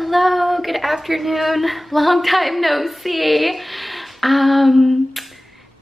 Hello, good afternoon. Long time no see. Um,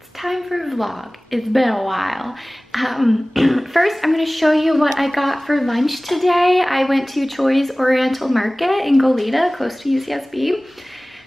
it's time for a vlog. It's been a while. Um, first, I'm gonna show you what I got for lunch today. I went to Choi's Oriental Market in Goleta, close to UCSB.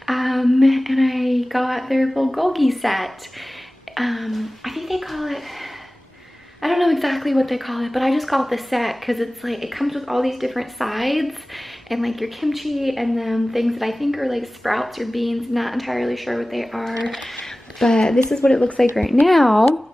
Um, and I got their bulgogi set. Um, I think they call it I don't know exactly what they call it, but I just call it the set because it's like, it comes with all these different sides and like your kimchi and then things that I think are like sprouts or beans, not entirely sure what they are. But this is what it looks like right now.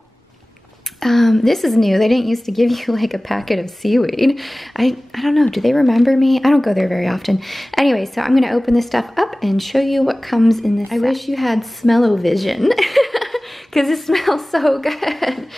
Um, this is new. They didn't used to give you like a packet of seaweed. I, I don't know. Do they remember me? I don't go there very often. Anyway, so I'm going to open this stuff up and show you what comes in this. I set. wish you had smell-o-vision. because it smells so good.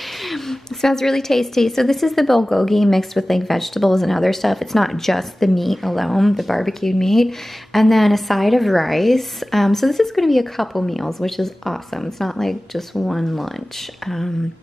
It smells really tasty. So this is the bulgogi mixed with like vegetables and other stuff. It's not just the meat alone, the barbecued meat. And then a side of rice. Um, so this is gonna be a couple meals, which is awesome. It's not like just one lunch. Um,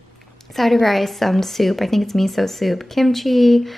side of rice, some soup. I think it's miso soup, kimchi.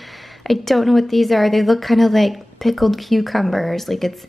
I don't know what these are. They look kind of like pickled cucumbers. Like it's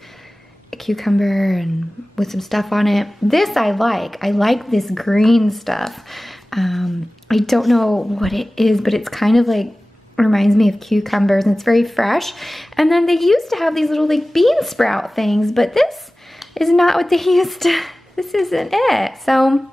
cucumber and with some stuff on it. This I like. I like this green stuff. Um, I don't know what it is, but it's kind of like reminds me of cucumbers and it's very fresh. And then they used to have these little like bean sprout things, but this is not what they used to, this isn't it. So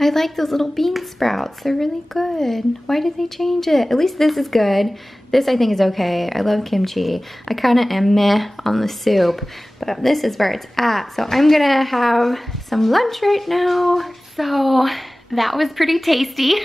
I like those little bean sprouts. They're really good. Why did they change it? At least this is good. This I think is okay. I love kimchi. I kind of am meh on the soup, but this is where it's at. So I'm gonna have some lunch right now. So that was pretty tasty.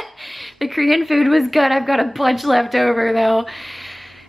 the Korean food was good. I've got a bunch left over though.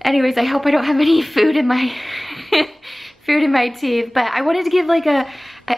Anyways, I hope I don't have any food in my food in my teeth, but I wanted to give like a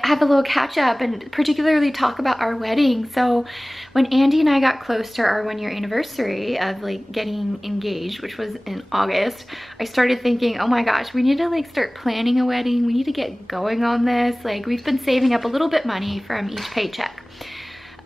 have a little catch up and particularly talk about our wedding. So when Andy and I got close to our one year anniversary of like getting engaged, which was in August, I started thinking, oh my gosh, we need to like start planning a wedding. We need to get going on this. Like we've been saving up a little bit money from each paycheck.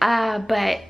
Uh, but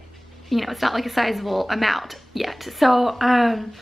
you know, it's not like a sizable amount yet. So, um,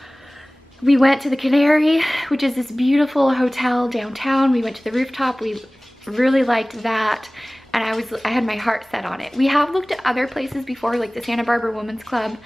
we went to the Canary, which is this beautiful hotel downtown. We went to the rooftop. We really liked that and I was I had my heart set on it. We have looked at other places before like the Santa Barbara Women's Club.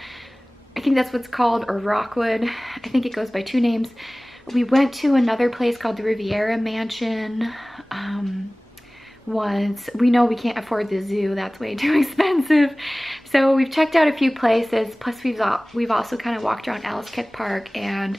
I think that's what's called or Rockwood. I think it goes by two names. We went to another place called the Riviera Mansion. Um, once we know we can't afford the zoo that's way too expensive so we've checked out a few places plus we've we've also kind of walked around Alice Keck Park and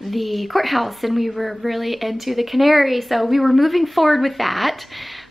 the courthouse and we were really into the canary. So we were moving forward with that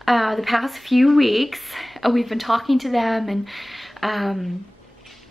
uh, the past few weeks. Uh, we've been talking to them and um,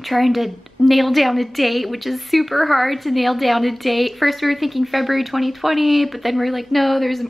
trying to nail down a date, which is super hard to nail down a date. First we were thinking February 2020, but then we are like, no, there's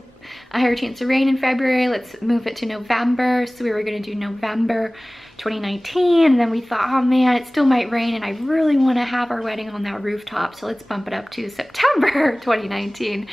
a higher chance of rain in February. Let's move it to November. So we were gonna do November 2019 and then we thought oh man it still might rain. And I really want to have our wedding on that rooftop. So let's bump it up to September 2019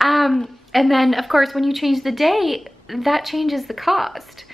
um, and then of course when you change the date that changes the cost.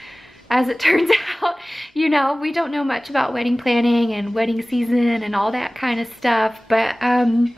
As it turns out you know we don't know much about wedding planning and wedding season and all that kind of stuff. But um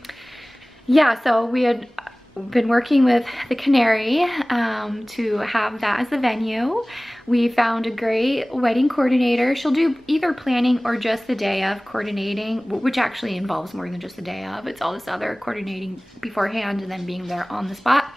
yeah so we had been working with the Canary um, to have that as the venue. We found a great wedding coordinator. She'll do either planning or just the day of coordinating, which actually involves more than just the day of. It's all this other coordinating beforehand and then being there on the spot.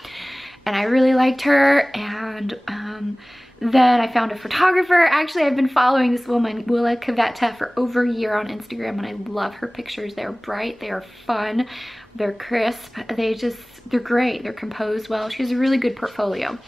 And I really liked her and um, then I found a photographer. Actually, I've been following this woman, Willa Cavetta, for over a year on Instagram and I love her pictures. They're bright, they are fun, they're crisp, they just, they're great, they're composed well. She has a really good portfolio.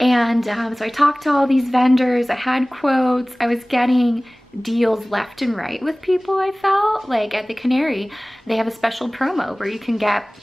And um, so I talked to all these vendors, I had quotes, I was getting deals left and right with people I felt. Like at the Canary, they have a special promo where you can get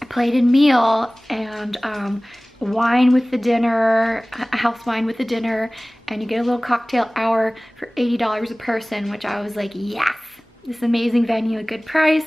a plated meal and um, wine with the dinner, a house wine with the dinner, and you get a little cocktail hour for $80 a person, which I was like, yes, this amazing venue, a good price.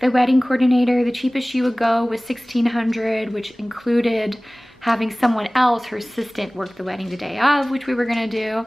The wedding coordinator, the cheapest she would go was 1600 which included having someone else, her assistant, work the wedding the day of, which we were gonna do.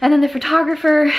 And then the photographer,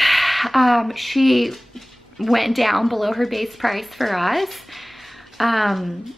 um, she went down below her base price for us. Um,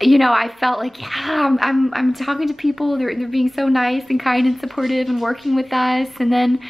you know, I felt like, yeah, I'm, I'm, I'm talking to people, they're, they're being so nice and kind and supportive and working with us. And then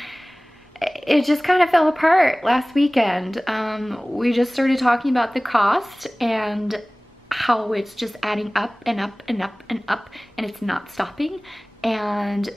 it just kind of fell apart last weekend. Um, we just started talking about the cost and how it's just adding up and up and up and up and it's not stopping. And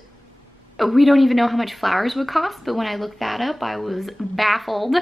we don't even know how much flowers would cost, but when I looked that up, I was baffled.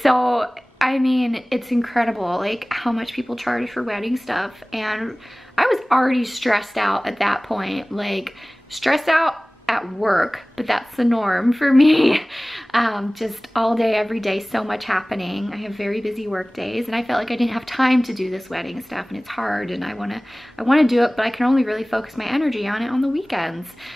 So, I mean, it's incredible, like how much people charge for wedding stuff. And I was already stressed out at that point, like stressed out at work, but that's the norm for me. Um, just all day, every day, so much happening. I have very busy work days and I felt like I didn't have time to do this wedding stuff and it's hard and I wanna, I wanna do it, but I can only really focus my energy on it on the weekends.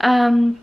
Um,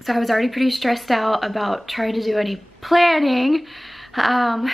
so I was already pretty stressed out about trying to do any planning. Um,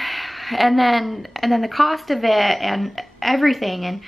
and then, and then the cost of it and everything. And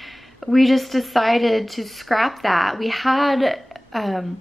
we just decided to scrap that. We had, um,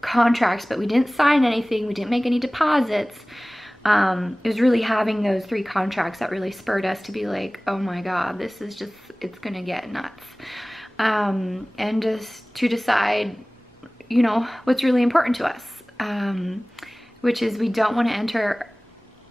contracts, but we didn't sign anything. We didn't make any deposits. Um, it was really having those three contracts that really spurred us to be like, oh my God, this is just, it's gonna get nuts. Um, and just to decide, you know, what's really important to us, um, which is we don't wanna enter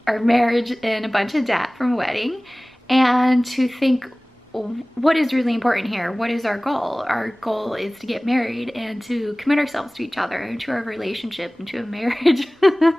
our marriage in a bunch of debt from a wedding and to think what is really important here? What is our goal? Our goal is to get married and to commit ourselves to each other and to our relationship and to a marriage. Ooh,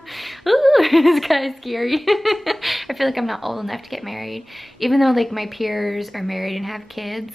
it's kind of scary. I feel like I'm not old enough to get married. Even though like my peers are married and have kids,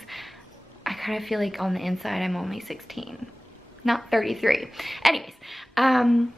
I kind of feel like on the inside I'm only 16, not 33. Anyways, um,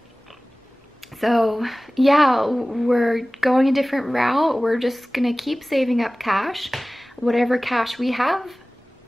so yeah, we're going a different route. We're just gonna keep saving up cash whatever cash we have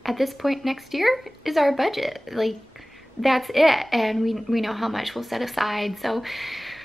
at this point next year is our budget. Like that's it. And we, we know how much we'll set aside. So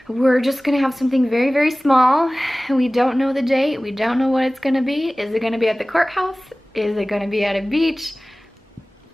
we're just gonna have something very, very small. We don't know the date. We don't know what it's gonna be. Is it gonna be at the courthouse? Is it gonna be at a beach?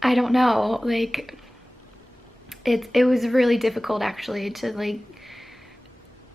I don't know. Like it, it was really difficult actually to like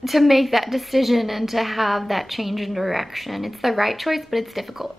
to make that decision and to have that change in direction. It's the right choice, but it's difficult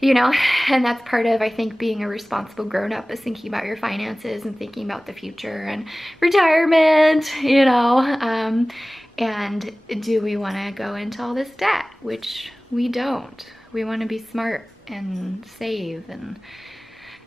you know, and that's part of, I think, being a responsible grown-up is thinking about your finances and thinking about the future and retirement, you know, um, and do we want to go into all this debt, which we don't. We want to be smart and save and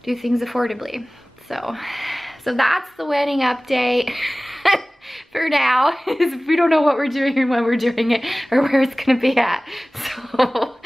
do things affordably. So, so that's the wedding update. for now we don't know what we're doing and when we're doing it or where it's gonna be at. So,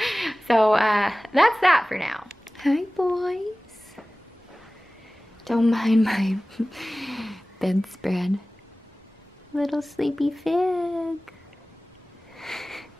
so uh, that's that for now. Hi boys. Don't mind my bedspread. Little sleepy fig.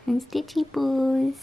And Stitchy Boos.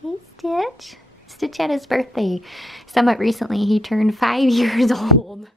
Hey Stitch. Stitch had his birthday somewhat recently. He turned five years old.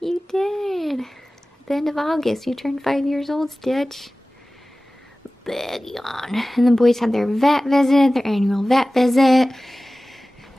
You did the end of August. You turned five years old, Stitch. Big yawn. And the boys had their vet visit, their annual vet visit.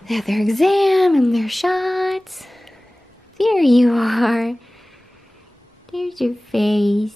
They had their exam and their shots. There you are. There's your face.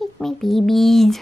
Like my babies.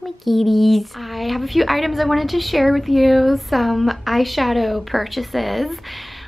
My kitties. I have a few items I wanted to share with you. Some eyeshadow purchases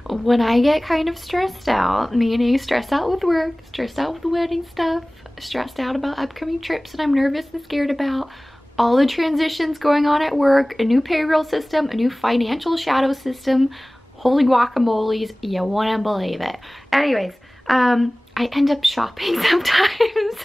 when I get kind of stressed out, meaning stressed out with work, stressed out with wedding stuff, stressed out about upcoming trips that I'm nervous and scared about, all the transitions going on at work, a new payroll system, a new financial shadow system, holy guacamoles, you wouldn't believe it. Anyways, um, I end up shopping sometimes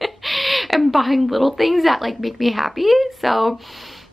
and buying little things that like make me happy. So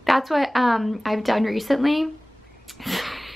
that's what um, I've done recently.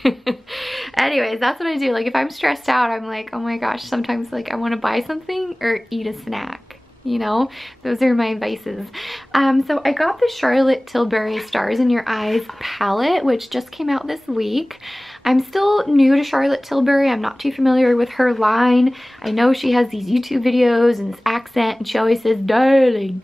Anyways, that's what I do. Like if I'm stressed out, I'm like, oh my gosh, sometimes like I want to buy something or eat a snack. You know, those are my vices. Um, so I got the Charlotte Tilbury Stars in Your Eyes palette, which just came out this week. I'm still new to Charlotte Tilbury. I'm not too familiar with her line. I know she has these YouTube videos and this accent and she always says, darling,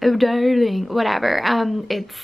oh darling, whatever. Um, it's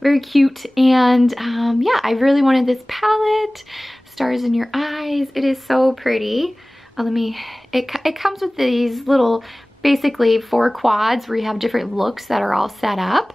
very cute and um, yeah I really wanted this palette stars in your eyes it is so pretty oh, let me it, it comes with these little basically four quads where you have different looks that are all set up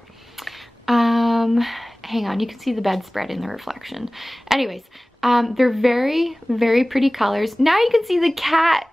um, hang on, you can see the bedspread in the reflection. Anyways, um, they're very, very pretty colors. Now you can see the cat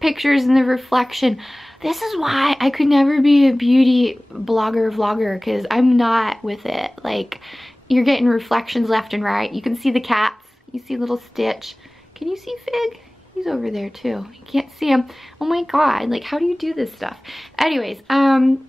pictures in the reflection. This is why I could never be a beauty blogger vlogger because I'm not with it. Like, you're getting reflections left and right. You can see the cats. You see little Stitch. Can you see Fig? He's over there too. You can't see him. Oh my god, like how do you do this stuff? Anyways, um,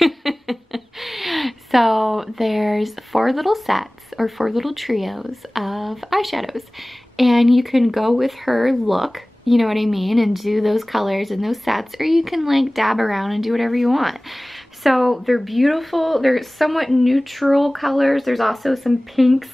so there's four little sets or four little trios of eyeshadows and you can go with her look you know what I mean, and do those colors and those sets, or you can like dab around and do whatever you want. So they're beautiful. They're somewhat neutral colors. There's also some pinks.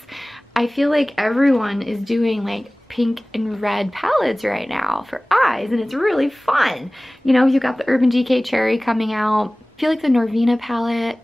I feel like everyone is doing like pink and red palettes right now for eyes and it's really fun. You know, you got the Urban Decay Cherry coming out. I feel like the Norvina palette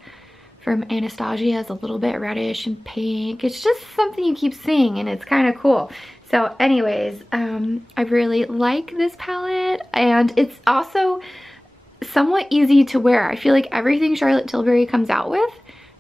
from Anastasia is a little bit reddish and pink. It's just something you keep seeing and it's kind of cool. So anyways, um, I really like this palette and it's also somewhat easy to wear. I feel like everything Charlotte Tilbury comes out with,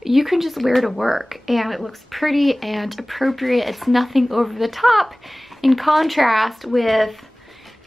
you can just wear to work and it looks pretty and appropriate. It's nothing over the top in contrast with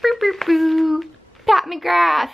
boo boo boo, Pat McGrath.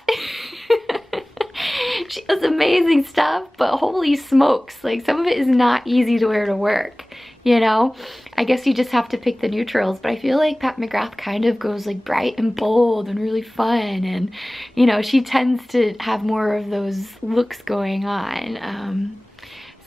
she does amazing stuff, but holy smokes, like some of it is not easy to wear to work you know? I guess you just have to pick the neutrals, but I feel like Pat McGrath kind of goes like bright and bold and really fun and, you know, she tends to have more of those looks going on. Um,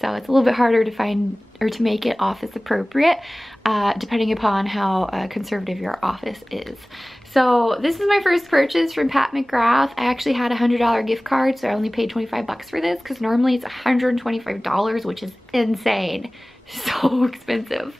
so it's a little bit harder to find or to make it office appropriate uh, depending upon how uh, conservative your office is. So this is my first purchase from Pat McGrath. I actually had a $100 gift card, so I only paid 25 bucks for this because normally it's $125, which is insane. So expensive.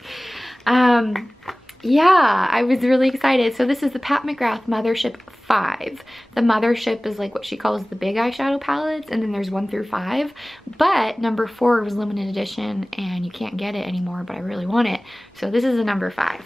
Um, yeah, I was really excited. So this is the Pat McGrath Mothership 5. The Mothership is like what she calls the big eyeshadow palettes, and then there's 1 through 5. But number 4 was limited edition, and you can't get it anymore, but I really want it. So this is a number 5.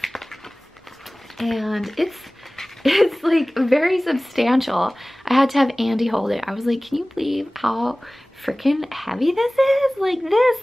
And it's it's like very substantial. I had to have Andy hold it. I was like, can you believe how freaking heavy this is? Like this,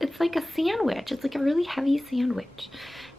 it's like a sandwich. It's like a really heavy sandwich.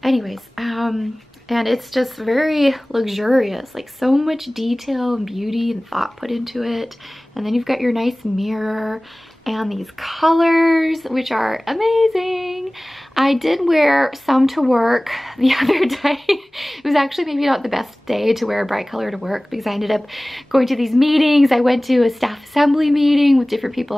Anyways, um, and it's just very luxurious like so much detail and beauty and thought put into it and then you've got your nice mirror and these colors which are amazing. I did wear some to work the other day. It was actually maybe not the best day to wear a bright color to work because I ended up going to these meetings. I went to a staff assembly meeting with different people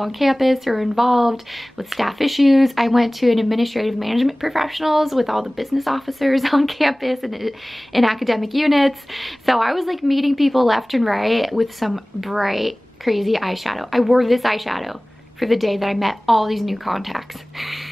on campus who are involved with staff issues. I went to an administrative management professionals with all the business officers on campus and in academic units. So I was like meeting people left and right with some bright crazy eyeshadow. I wore this eyeshadow for the day that I met all these new contacts.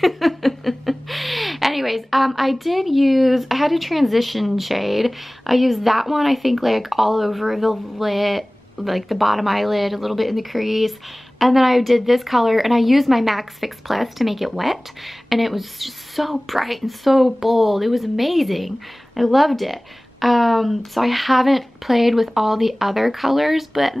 Anyways, um, I did use, I had a transition shade. I used that one, I think like all over the lid, like the bottom eyelid, a little bit in the crease. And then I did this color and I used my Max Fix Plus to make it wet. And it was just so bright and so bold. It was amazing. I loved it. Um, so I haven't played with all the other colors, but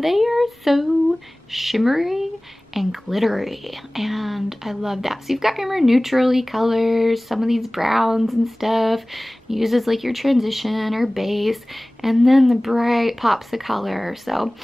they are so shimmery and glittery and I love that. So you've got your more neutrally colors, some of these browns and stuff, uses like your transition or base and then the bright pops of color. So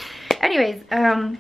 anyways, um,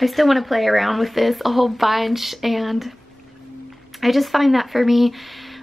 I still want to play around with this a whole bunch and I just find that for me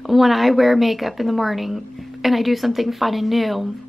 when I wear makeup in the morning and I do something fun and new,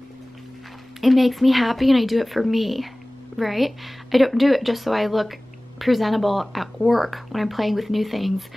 it makes me happy and I do it for me, right? I don't do it just so I look presentable at work when I'm playing with new things.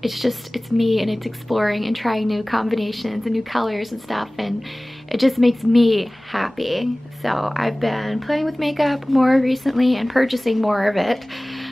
It's just, it's me and it's exploring and trying new combinations and new colors and stuff and it just makes me happy. So I've been playing with makeup more recently and purchasing more of it.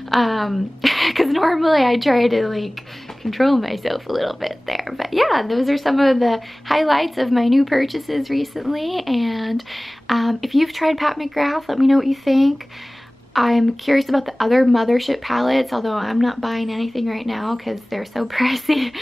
Um, cause normally I try to like control myself a little bit there. But yeah, those are some of the highlights of my new purchases recently. And um, if you've tried Pat McGrath, let me know what you think. I'm curious about the other Mothership palettes, although I'm not buying anything right now because they're so pricey.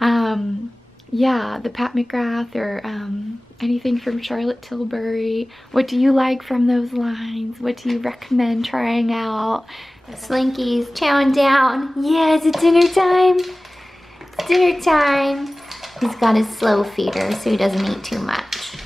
um, yeah, the Pat McGrath or um, anything from Charlotte Tilbury. What do you like from those lines? What do you recommend trying out? Slinkies chowing down. Yes, it's dinner time. it's dinner time. He's got his slow feeder so he doesn't eat too much.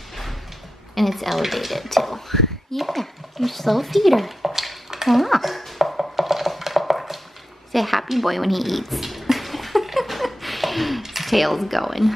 And it's elevated too. Yeah, your slow feeder. Ah. He's a happy boy when he eats. his tail's going.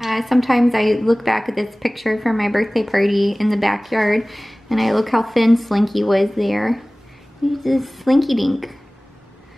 Uh, sometimes I look back at this picture from my birthday party in the backyard and I look how thin Slinky was there. He's a slinky dink.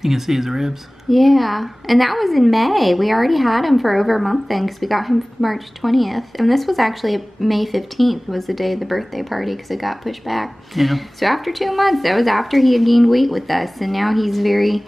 You can see his ribs. Yeah, and that was in May. We already had him for over a month then because we got him March 20th. And this was actually May 15th was the day of the birthday party because it got pushed back. Yeah. So after two months, that was after he had gained weight with us. And now he's very,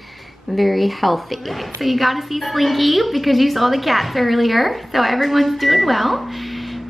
very healthy. So you got to see Slinky because you saw the cats earlier. So everyone's doing well.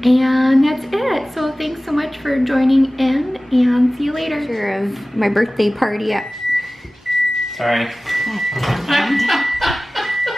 And that's it. So thanks so much for joining in and see you later. Sure of my birthday party at Sorry.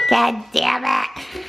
God damn it.